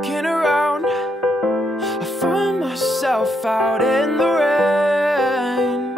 looking around. I find myself out in the rain.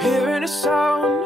Hearing a sound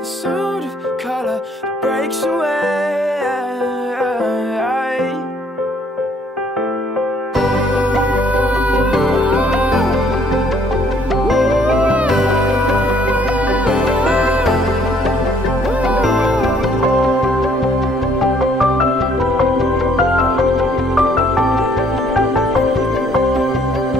The sound of color breaks away.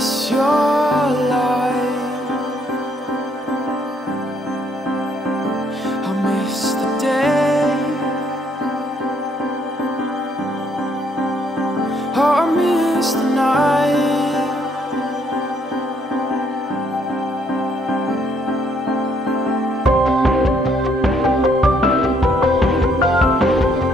miss your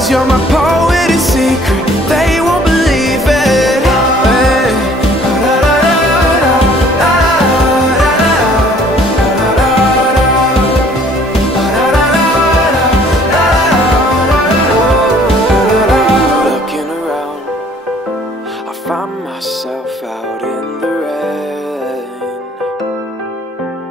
mais de.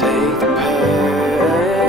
take the pain.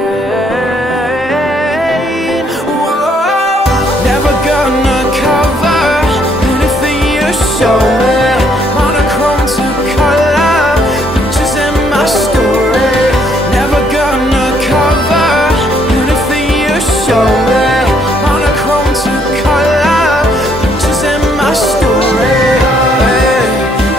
Whoa, never gonna cover anything you show